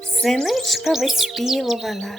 Синичка виспівувала,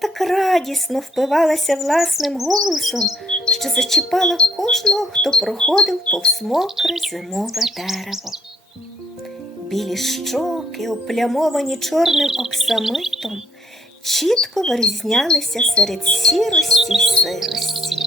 так радісно впивалася власним голосом, що зачіпала кожного, хто проходив повз мокре зимове дерево. Білі щоки, оплямовані чорним оксамитом, чітко вирізнялися серед сірості й сирості.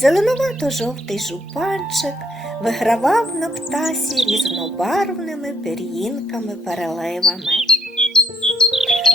Зеленувато-жовтий жупанчик вигравав на птасі різнобарвними пір'їнками переливами.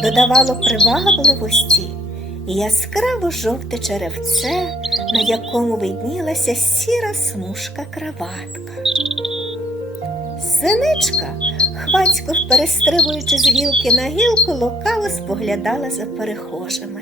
Додавало привабливості і яскраво жовте черевце, на якому виднілася сіра смужка краватка. Синичка, хвацько перестрибуючи з гілки на гілку, лукаво споглядала за перехожими.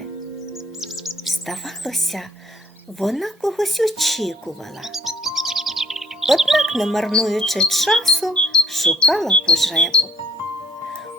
Здавалося, вона когось очікувала. Однак, не марнуючи часу, шукала поживу.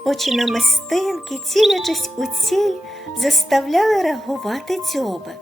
Очі намистинки, цілячись у ціль, заставляли реагувати дзьобик,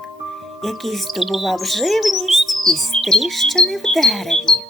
який здобував живність із тріщини в дереві.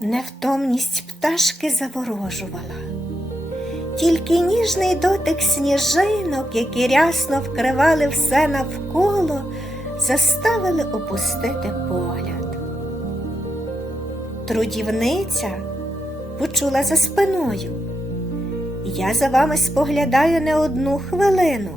Невтомність пташки заворожувала. Тільки ніжний дотик сніжинок, які рясно вкривали все навколо, заставили опустити погляд. Трудівниця почула за спиною. Я за вами споглядаю не одну хвилину.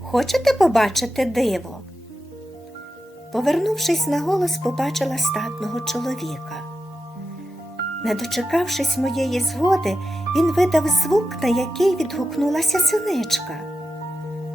Хочете побачити диво? Повернувшись на голос, побачила статного чоловіка. Не дочекавшись моєї згоди, він видав звук, на який відгукнулася синичка.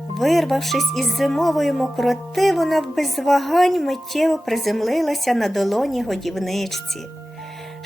Вирвавшись із зимової мокроти, вона без вагань миттєво приземлилася на долоні годівничці,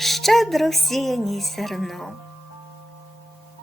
щедро всіяній зерном.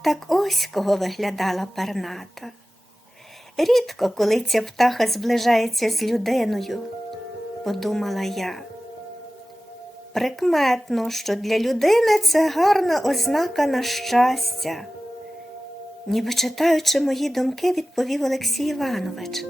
Так ось кого виглядала перната. Рідко, коли ця птаха зближається з людиною, подумала я. Прикметно, що для людини це гарна ознака на щастя. Ніби читаючи мої думки, відповів Олексій Іванович.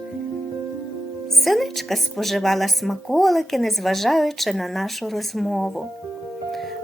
Синичка споживала смаколики, незважаючи на нашу розмову.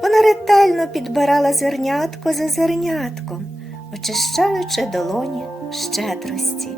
Вона ретельно підбирала зернятко за зернятком, очищаючи долоні щедрості.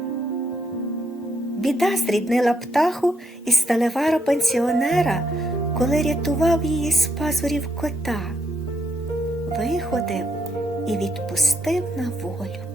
Біда зріднила птаху і сталевара пенсіонера, коли рятував її з пазурів кота, виходив і відпустив на волю.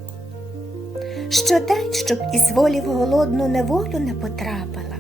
Щодень, щоб із волі в голодну неволю не потрапила,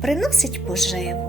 приносить поживу.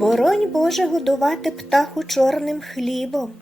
Боронь Боже годувати птаху чорним хлібом.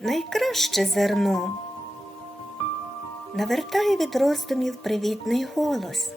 Найкраще зерно. Навертає від роздумів привітний голос.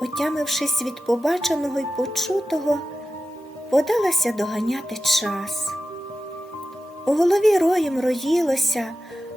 Отямившись від побаченого й почутого, подалася доганяти час. У голові роєм роїлося,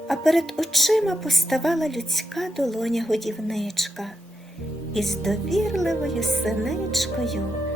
а перед очима поставала людська долоня годівничка із довірливою синичкою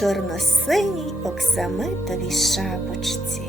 чорносиній оксамитовій шапочці.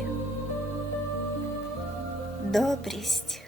Добрість